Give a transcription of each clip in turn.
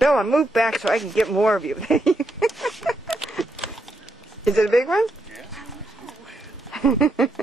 Bella, move back so I can get more of you. Is it a big one? Yes.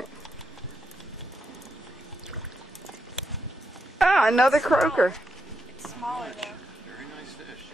ah, another croaker. It's smaller though. Very nice fish.